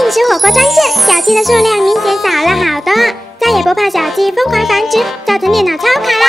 定时火锅专线，小鸡的数量明显少了好多，再也不怕小鸡疯狂繁殖，造成电脑超卡啦！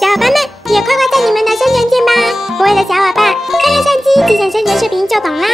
小伙伴们也快快在你们的生存键吧！不会的小伙伴，看看相机，继承生存视频就懂啦。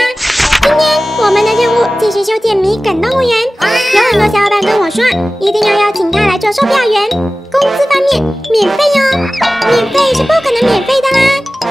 今天我们的任务继续修建米梗动物园，有很多小伙伴跟我说，一定要邀请他来做售票员，工资方面免费哟，免费是不可能免费的啦！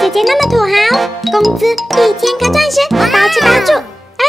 姐姐那么土豪，工资一千颗钻石，包吃包住，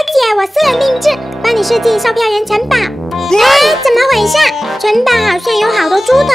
而且我私人定制，帮你设计售票员城堡。哎，怎么回事？城堡好像有好多猪头，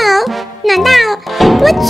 难道我去？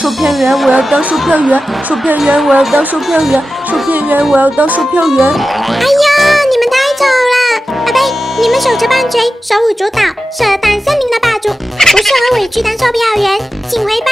售票员，我要当售票员！售票员，我要当售票员！售票员，我要当售票员！哎呀，你们太丑了！阿贝，你们手持棒槌，手舞足蹈，适合当森林的霸主，不适合委屈当售票员，请回吧。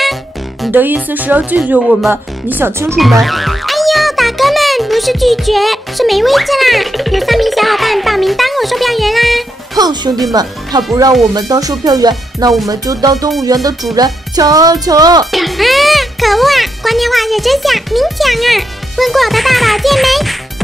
你的意思是要拒绝我们？你想清楚没？哎呦，大哥们，不是拒绝，是没位置啦！有三名小伙伴报名当我售票员啦！哼，兄弟们，他不让我们当售票员，那我们就当动物园的主人，抢啊抢！啊，可恶啊！光天化日之下明抢啊！问过我的大宝剑没？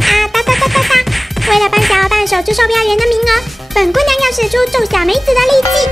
啊哒哒哒哒哒！为了帮小伙伴守住售票员的名额，本姑娘要使出揍小梅子的力气，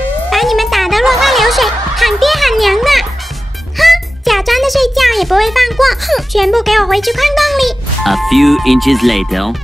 哼，全部给我回去矿洞里！A few inches later.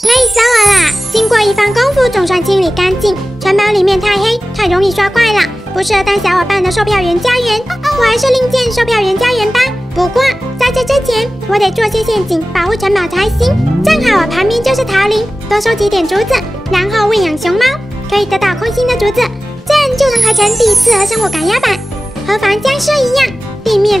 累死我了！经过一番功夫，总算清理干净。城堡里面太黑，太容易刷怪了，不适合当小伙伴的售票员家园。我还是另建售票员家园吧。不过在这之前，我得做些陷阱保护城堡才行。正好我旁边就是桃林，多收集点竹子，然后喂养熊猫，可以得到空心的竹子，这样就能合成地刺和生物感压板，和防僵尸一样，地面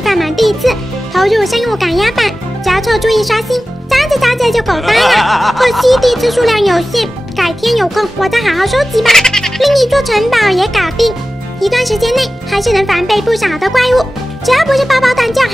放满地刺，投入生物赶压板，夹错注意刷新。扎着扎着就狗呆了，可惜地刺数量有限，改天有空我再好好收集吧。另一座城堡也搞定，一段时间内还是能防备不少的怪物，只要不是包包蛋就好。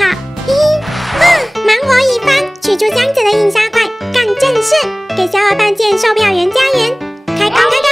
嘿嘿，忙活一番，取出箱子的印刷块，干正事，给小伙伴建售票员家园。开工开工！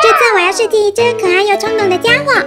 这次我要设计一只可爱又冲动的家伙，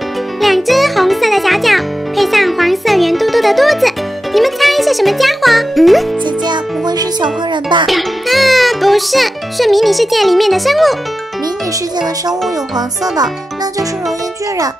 吧？啊，不是，是迷你世界里面的生物。迷你世界的生物有黄色的，那就是熔岩巨人。啊，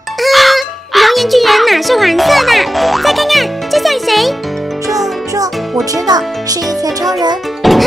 熔岩巨人哪是黄色的？再看看，这像谁？这这，我知道，是一拳超人。哼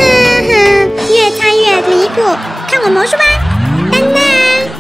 哼，越猜越离谱，看我魔术吧！当当，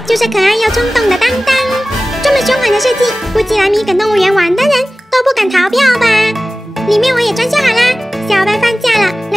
就是可爱又冲动的当当。这么凶狠的设计，估计来米梗动物园玩的人都不敢逃票吧？里面我也装修好啦。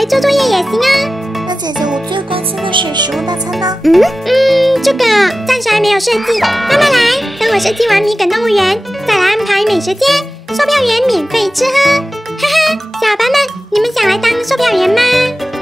做作业也行啊。那姐姐，我最关心的是食物大餐呢。嗯嗯，这个暂时还没有设计，慢慢来。等我设计完米梗动物园，再来安排美食街，售票员免费吃喝。哈哈，小伙伴们，你们想来当售票员吗？